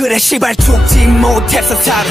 그래 시발 죽지 못해서 살아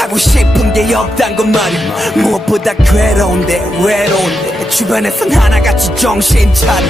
하고 싶은 게 없단 건 말이야. 무엇보다 괴로운데 외로운데. 주변에선 하나같이 정신 차려.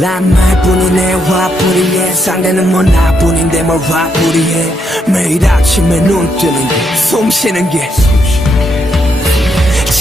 난 말뿐이네 화풀이에 상대는 뭐 나뿐인데 뭘 화풀이해. 매일 아침에 눈 뜨는 게 숨 쉬는 게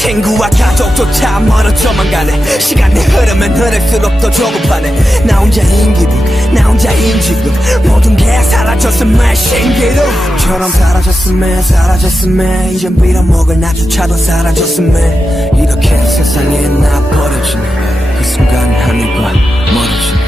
친구와 가족조차 멀어져만 가네 시간이 흐르면 흐를수록 더 조급하네. 나 혼자인 기분 나 혼자인 지금 모든 게 사라졌음에 신기루처럼 사라졌음에 사라졌음에 이젠 빌어먹을 나조차도 사라졌음에 이렇게 세상에 나 버려지네. 그 순간 하늘과 멀어지네.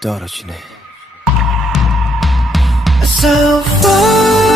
떨어지네. So far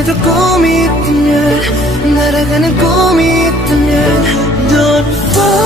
나에게도 꿈이 있다면 날아가는 꿈이 있다면 Don't fall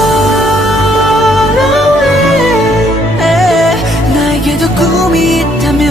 away 나에게도 꿈이 있다면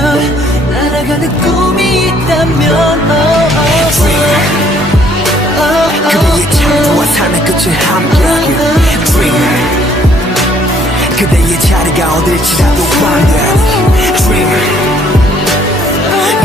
날아가는 꿈이 있다면 oh, oh, oh. 그대의 창조와 삶의 끝을 함께하길 Dream 그대의 자리가 어딜지라도 관대하리 Dream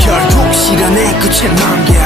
결국 실현의 끝을 만개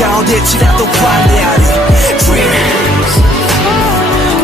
가 어딜지라도 관대하리 Dream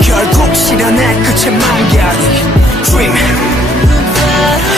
결국 실현의 끝을 만개하리 Dream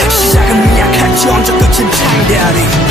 시작은 미약할 지 언제 끝은 창대하리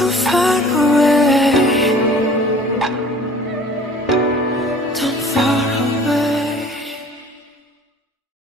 So far away